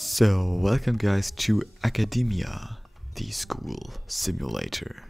So, welcome guys to Academia, the school simulator.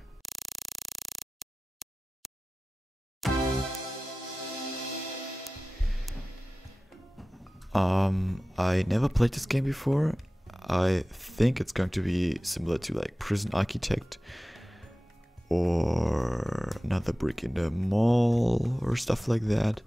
Um, I never played this game before. I think it's going to be similar to like Prison Architect or another brick in the mall or stuff like that.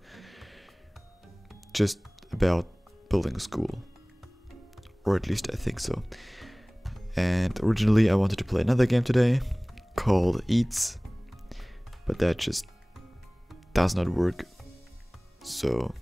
Just about building a school. Or at least I think so. And originally I wanted to play another game today called Eats, but that just does not work. So,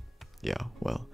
yeah, well.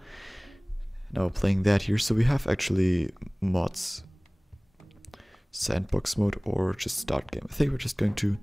Now playing that here, so we have actually mods. Sandbox mode or just start game. I think we're just going to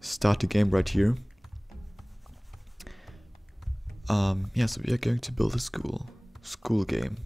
start the game right here. Um, yeah, so we are going to build a school. School game.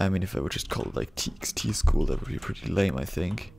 I mean, if I would just call it like TXT school, that would be pretty lame, I think.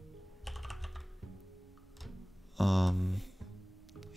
Um,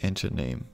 enter name.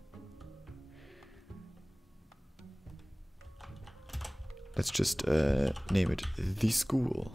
Let's just uh, name it the school.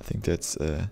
I think that's uh,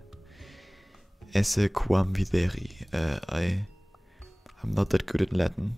esse quam videri. Uh, I, I'm not that good at Latin.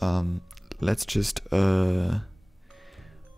Um, let's just uh,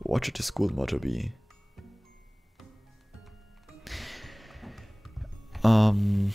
what should the school motto be? Um,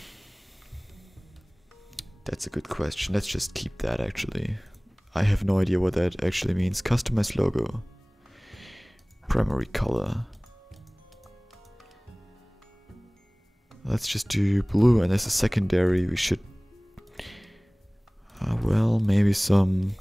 that's a good question. Let's just keep that actually. I have no idea what that actually means. Customize logo. Primary color. Let's just do blue and as a secondary we should... Uh, well, maybe some...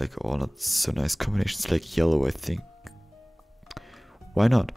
like, oh, not so nice combinations like yellow, I think. Why not?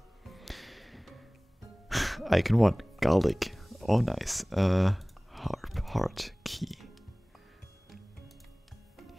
Icon 1, garlic. Oh, nice. Uh, harp, heart, key.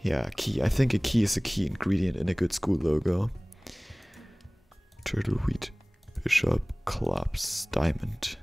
Yeah, key. I think a key is a key ingredient in a good school logo. Turtle wheat, bishop, clubs, diamond.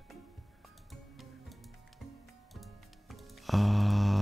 Uh,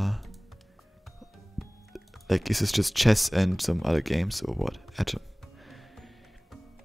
like, is this just chess and some other games or what? Atom.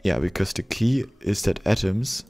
Yeah, because the key is that atoms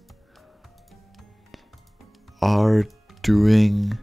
are doing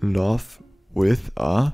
love with a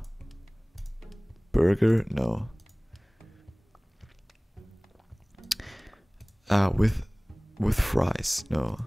burger? No. Uh, with with fries? No.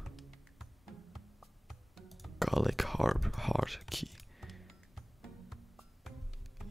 Garlic harp heart key.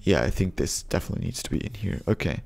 Yeah, I think this definitely needs to be in here. Okay.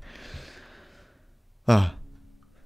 Ah,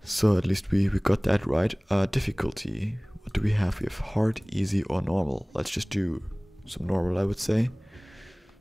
so at least we, we got that right. Uh, difficulty. What do we have? We have hard, easy, or normal. Let's just do some normal, I would say.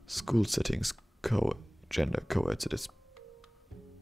School settings, co gender co-ed. So that's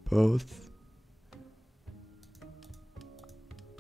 both.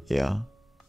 Yeah,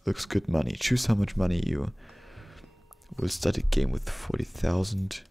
looks good money. Choose how much money you will start a game with 40,000.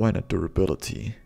Why not durability?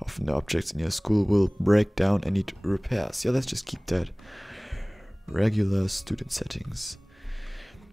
Often the objects in your school will break down and need repairs. Yeah, let's just keep that. Regular student settings.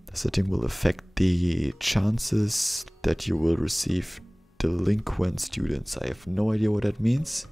The setting will affect the chances that you will receive delinquent students. I have no idea what that means.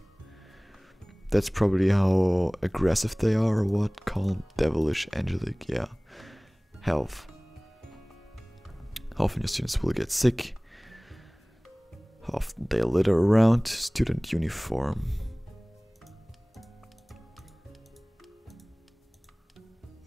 That's probably how aggressive they are or what. Calm, devilish, angelic, yeah. Health. How often your students will get sick often they litter around student uniform.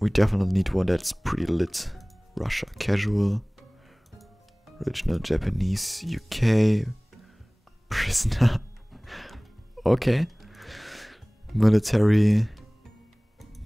We definitely need one that's pretty lit. Russia casual. Original Japanese UK. Prisoner. okay. Military.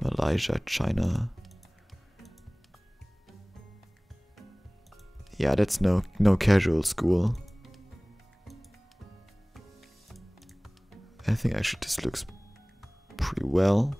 Malaysia, China. Yeah, that's no no casual school. I think actually this looks pretty well.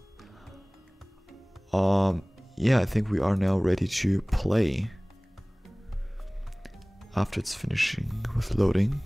Um, yeah, I think we are now ready to play. After it's finishing with loading.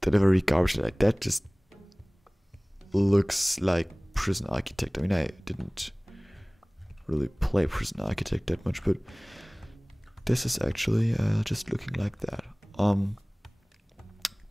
Delivery garbage like that just looks like Prison Architect. I mean, I didn't really play Prison Architect that much, but this is actually uh, just looking like that. Um,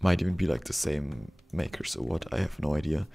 might even be like the same makers or what, I have no idea.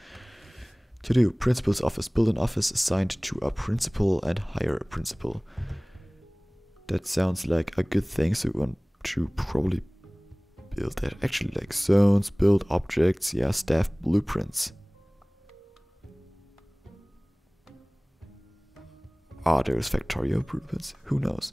To do, principal's office. Build an office assigned to a principal and hire a principal. That sounds like a good thing, so we want to probably build that. Actually, like zones, build objects, yeah, staff blueprints. Ah, there's Factorio blueprints. Who knows?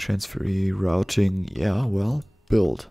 Transferee, routing, yeah, well, build.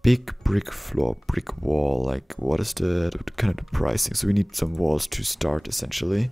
Big brick floor, brick wall, like what is the, kind of the pricing? So we need some walls to start essentially.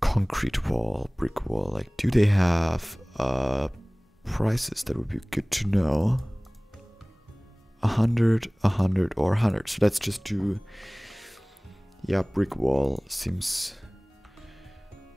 Concrete wall, brick wall, like do they have uh, prices? That would be good to know. A hundred, a hundred, or hundred. So let's just do yeah, brick wall seems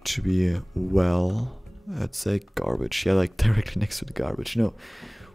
to be well. I'd say garbage. Yeah, like directly next to the garbage. No,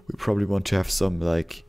we probably want to have some like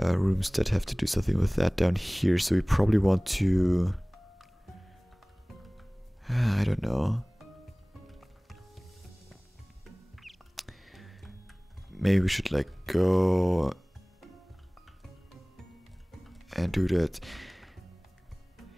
uh, rooms that have to do something with that down here. So we probably want to. Uh, I don't know. Maybe we should like go and do that.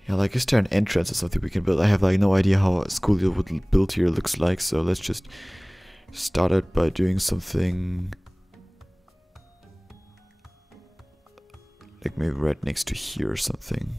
Yeah, like, is there an entrance or something we can build? I have, like, no idea how a school would build here looks like, so let's just start it by doing something... Like, maybe right next to here or something.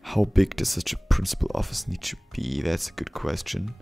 How big does such a principal office need to be? That's a good question.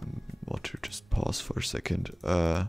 Um, want to just pause for a second. Uh...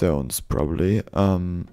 zones probably. Um,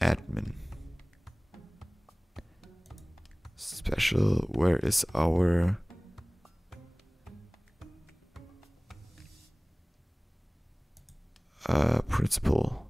admin. Special, where is our... Uh, principal.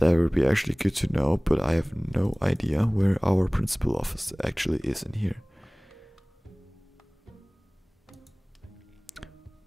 That would be actually good to know, but I have no idea where our principal office actually is in here.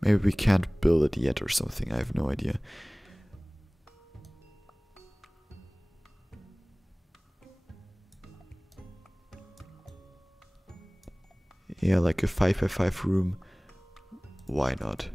Maybe we can't build it yet or something, I have no idea. Yeah, like a 5 by 5 room, why not?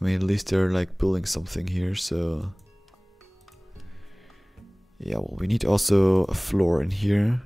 I mean, at least they're like building something here, so... Yeah, well, we need also a floor in here.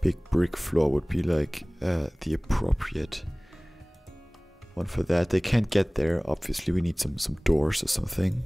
Big brick floor would be like uh, the appropriate one for that. They can't get there. Obviously, we need some some doors or something.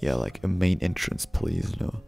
Yeah, like a main entrance, please. No,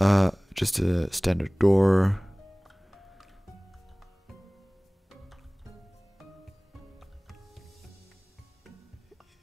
uh, just a standard door.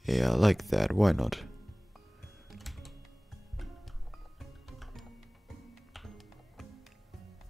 Yeah, like that. Why not?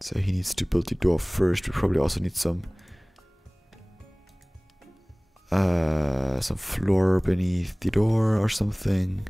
So he needs to build the door first. We probably also need some uh, some floor beneath the door or something.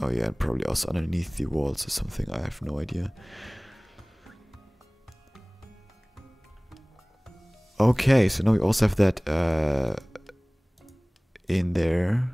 Oh yeah, and probably also underneath the walls or something. I have no idea. Okay, so now we also have that uh, in there.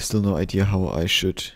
Have still no idea how I should...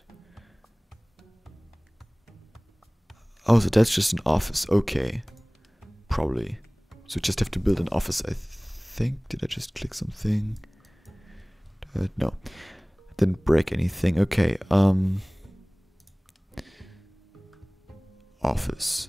Oh, so that's just an office. Okay. Probably. So just have to build an office, I think. Did I just click something? Uh, no. Didn't break anything. Okay, um... Office.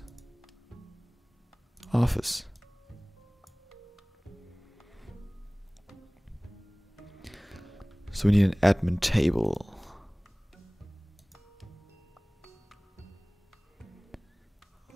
Office. We need an admin table.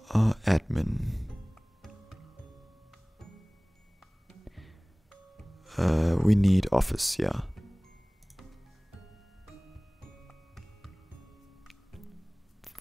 Uh, admin. Uh, we need office, yeah.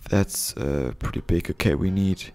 That's uh, pretty big. Okay, we need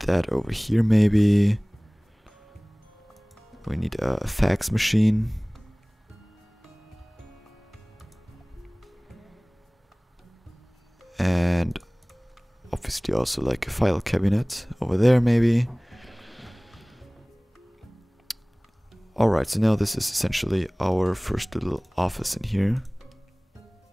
that over here maybe. Need a fax machine. And obviously also like a file cabinet over there maybe. Alright, so now this is essentially our first little office in here.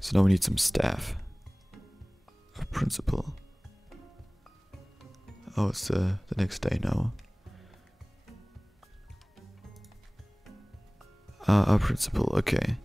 So now we need some staff. A principal. Oh, it's uh, the next day now. Uh, a principal, okay.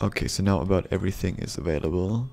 Okay, so now about everything is available.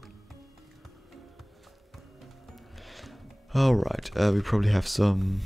Alright, uh, we probably have some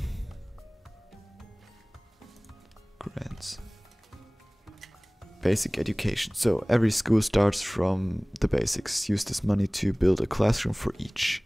Basic education. So every school starts from the basics. Use this money to build a classroom for each.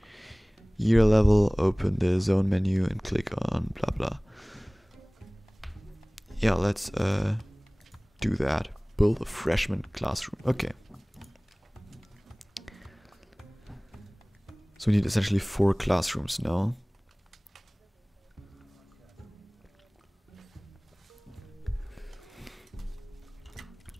Year level, open the zone menu and click on blah blah. Yeah, let's uh, do that. Build a freshman classroom. Okay. So we need essentially four classrooms now.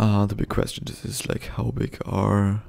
Uh, the big question is, like how big are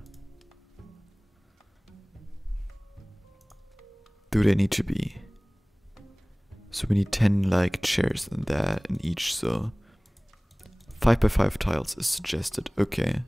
do they need to be? So we need 10 like chairs in that in each, so 5 by 5 tiles is suggested. Okay.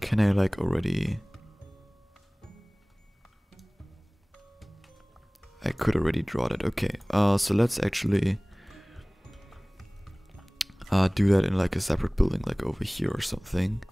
Can I like already... I could already draw that. Okay, uh, so let's actually uh, do that in like a separate building, like over here or something.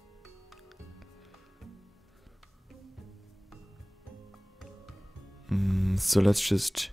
Mm, so let's just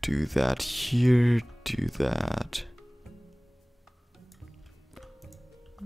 do that here, do that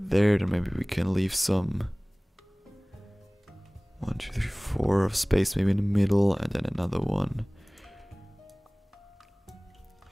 there, then maybe we can leave some one, two, three, four of space maybe in the middle, and then another one.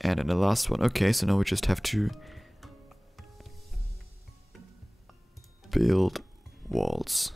And then the last one. Okay, so now we just have to build walls.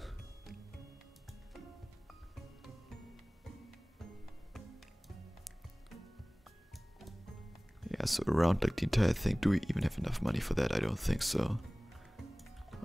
Yeah, so around like the entire thing. Do we even have enough money for that? I don't think so.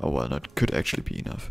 Oh well, not could actually be enough.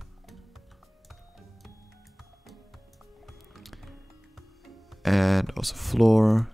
And also floor.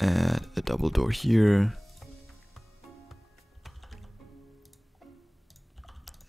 And a double door here.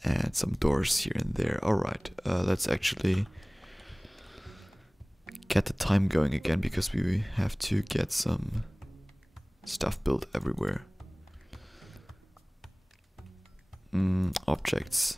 And some doors here and there. Alright, uh, let's actually get the time going again because we have to get some stuff built everywhere. Mm, objects.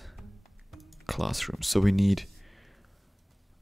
Classroom. So we need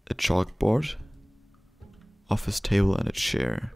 a chalkboard, office table and a chair.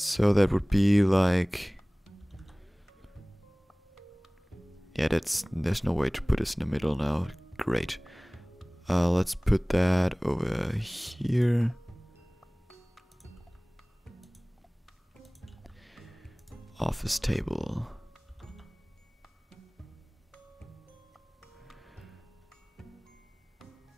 So that would be like Yeah, that's there's no way to put this in the middle now. Great. Uh, let's put that over here. Office table.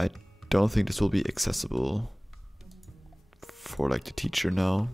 I don't think this will be accessible for like the teacher now.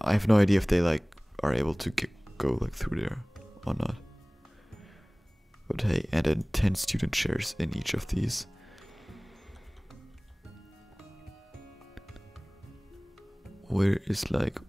I have no idea if they like are able to go like through there or not. But hey, and then 10 student chairs in each of these. Where is like,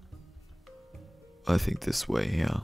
I think this way, yeah.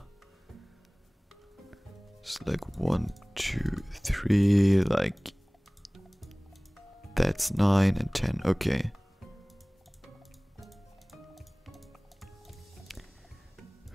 It's like one, two, three, like, that's nine and 10, okay.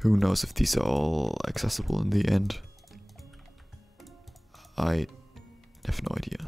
Who knows if these are all accessible in the end. I have no idea.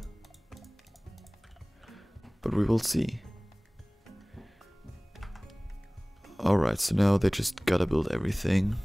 But we will see. Alright, so now they just gotta build everything.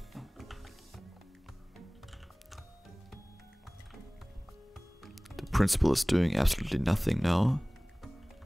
The principal is doing absolutely nothing now.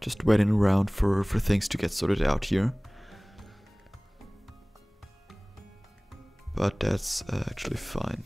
Just waiting around for, for things to get sorted out here. But that's uh, actually fine.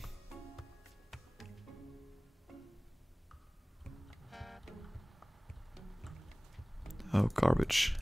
Oh, garbage.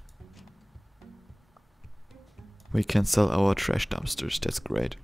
We can sell our trash dumpsters, that's great.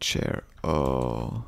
Chair, oh.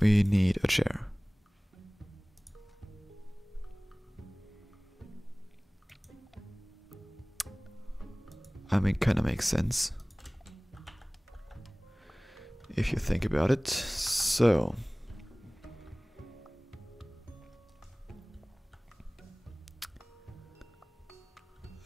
We need a chair. Makes sense. If you think about it. So.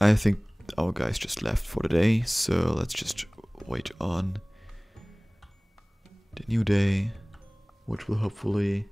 I think our guys just left for the day, so let's just wait on the new day, which will hopefully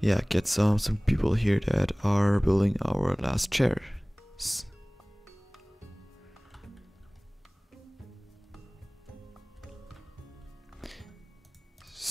yeah, get some some people here that are building our last chairs.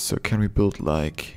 So can we build like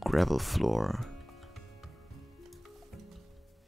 gravel floor?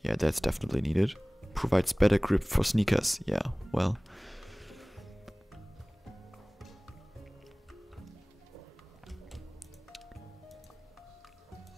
Yeah, that's definitely needed. Provides better grip for sneakers. Yeah, well.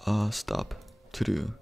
Uh, stop. To do.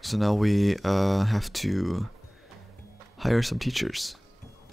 So now we uh, have to hire some teachers,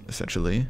essentially.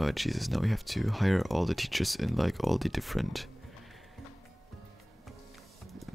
Oh Jesus, now we have to hire all the teachers in like all the different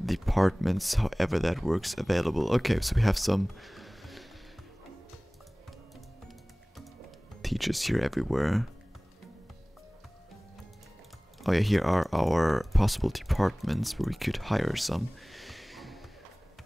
departments, however that works, available. Okay, so we have some teachers here everywhere. Oh yeah, here are our possible departments where we could hire some.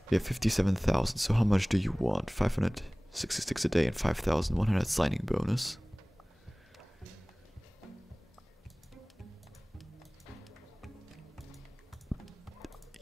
We have 57,000, so how much do you want? 566 a day and 5,100 signing bonus.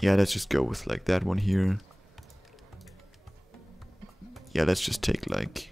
Yeah, let's just go with like that one here. Yeah, let's just take like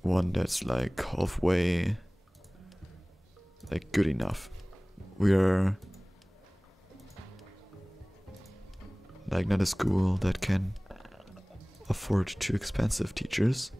one that's like halfway like good enough. We are like not a school that can afford too expensive teachers.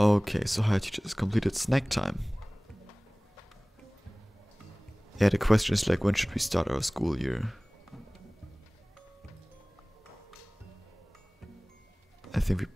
Okay, so high teachers completed snack time. Yeah, the question is like when should we start our school year? I think we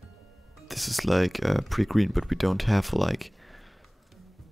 this is like uh, pre-green, but we don't have like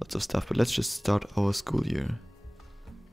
lots of stuff. But let's just start our school year.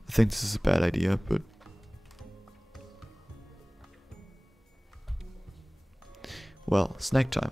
I think this is a bad idea, but well, snack time.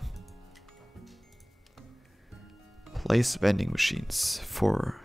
Place vending machines for...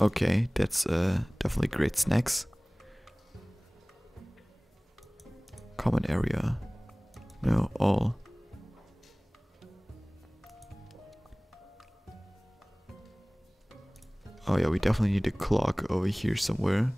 Okay, that's uh, definitely great snacks. Common area. No, all. Oh yeah, we definitely need a clock over here somewhere.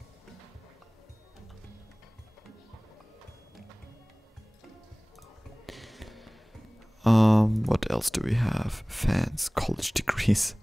Um, what else do we have? Fans, college degrees.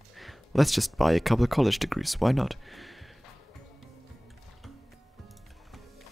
Let's just buy a couple college degrees, why not?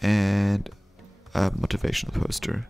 And a motivational poster.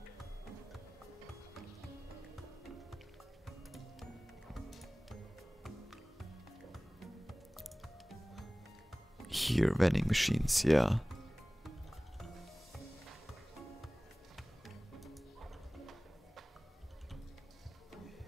Here, vending machines, yeah.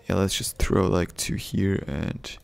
Yeah, let's just throw like two here and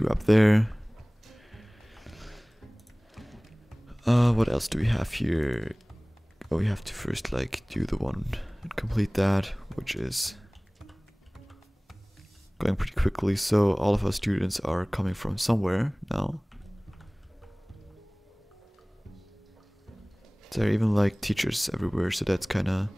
two up there. Uh, what else do we have here? Oh, we have to first like do the one and complete that, which is going pretty quickly, so all of our students are coming from somewhere now. There are even like teachers everywhere, so that's kind of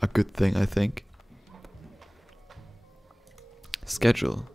a good thing, I think. Schedule.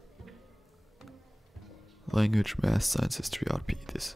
Language, math, science, history, RP. This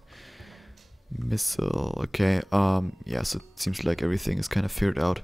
missile. Okay. Um. Yeah. So it seems like everything is kind of figured out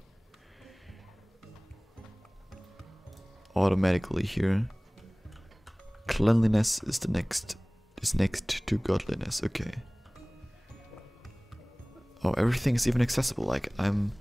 automatically here. Cleanliness is the next. Is next to godliness. Okay. Oh, everything is even accessible. Like I'm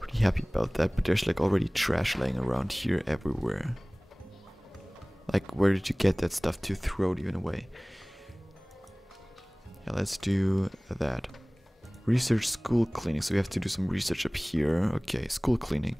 pretty happy about that. But there's like already trash laying around here everywhere. Like, where did you get that stuff to throw it even away? Yeah, let's do that. Research school cleaning. So we have to do some research up here. Okay, school cleaning.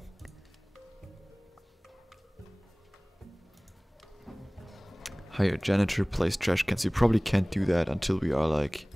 Hire janitor, place trash cans. You probably can't do that until we are like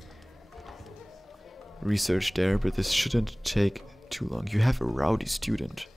research there, but this shouldn't take too long. You have a rowdy student.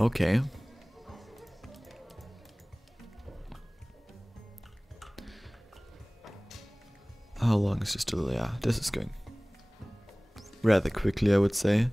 Okay. How long is this still? Yeah, this is going rather quickly, I would say.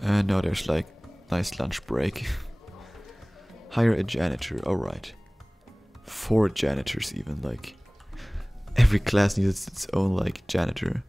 And now there's like nice lunch break. Hire a janitor, alright. Four janitors even, like. Every class needs its own like janitor.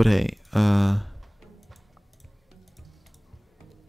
But hey, uh...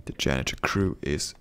The janitor crew is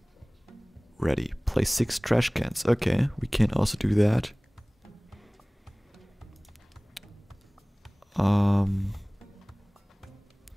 ready. Place six trash cans. Okay, we can also do that. Um...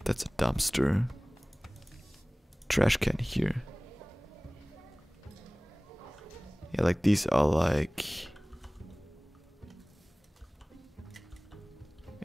That's a dumpster. Trash can here. Yeah, like these are like...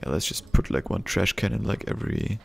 Yeah, let's just put like one trash can in like every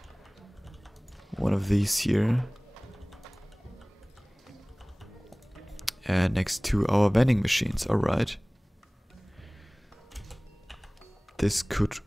one of these here. And next to our vending machines, alright. This could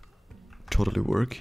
totally work.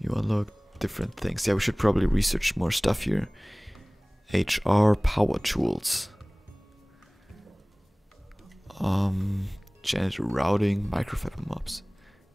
You unlock different things. Yeah, we should probably research more stuff here. HR power tools. Um, janitor routing, microfiber mops,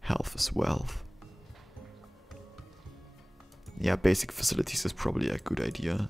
health as well. Yeah, basic facilities is probably a good idea.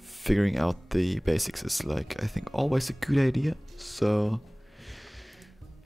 Figuring out the basics is like, I think, always a good idea. So,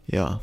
yeah.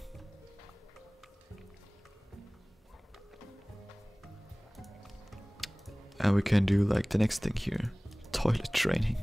And we can do like the next thing here. Toilet training.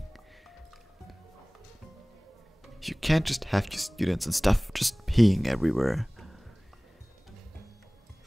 You can't just have your students and stuff just peeing everywhere.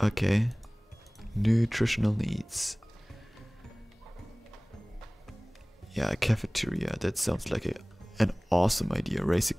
Okay. Nutritional needs. Yeah, a cafeteria. That sounds like a, an awesome idea. Basic,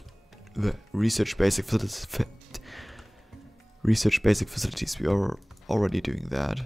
the research basic facilities. Research basic facilities. We are already doing that.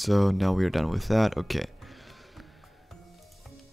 So now we are done with that. Okay.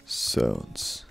Zones.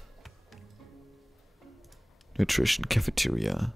Nutrition cafeteria.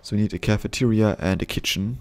So we need a cafeteria and a kitchen.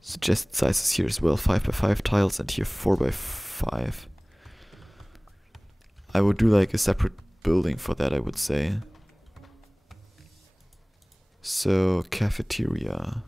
Suggested sizes here as well, 5 by 5 tiles and here 4 by 5 I would do like a separate building for that I would say. So cafeteria.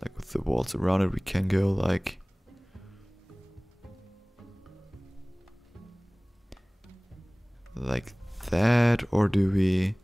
Like with the walls around it we can go like like that or do we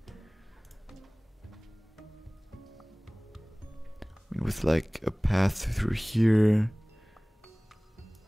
with like a path through here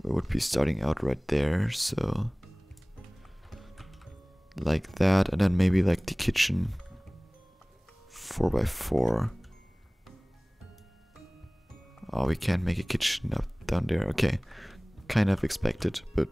we would be starting out right there so like that and then maybe like the kitchen 4 by 4 Oh, we can't make a kitchen up down there. Okay. Kind of expected, but...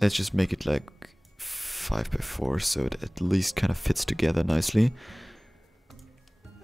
let's just make it like 5 by 4 so it at least kind of fits together nicely.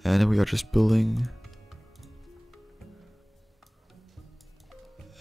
And then we are just building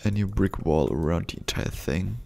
a new brick wall around the entire thing.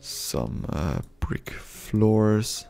Some uh, brick floors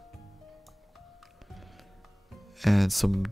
and some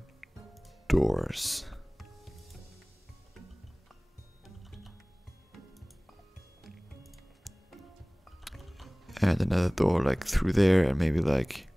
doors. And another door like through there and maybe like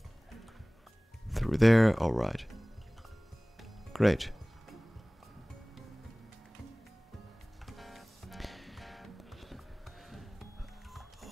through there. Alright. Great.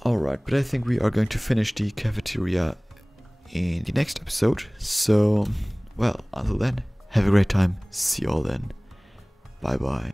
Alright, but I think we are going to finish the cafeteria in the next episode. So, well, until then, have a great time. See you all then. Bye bye.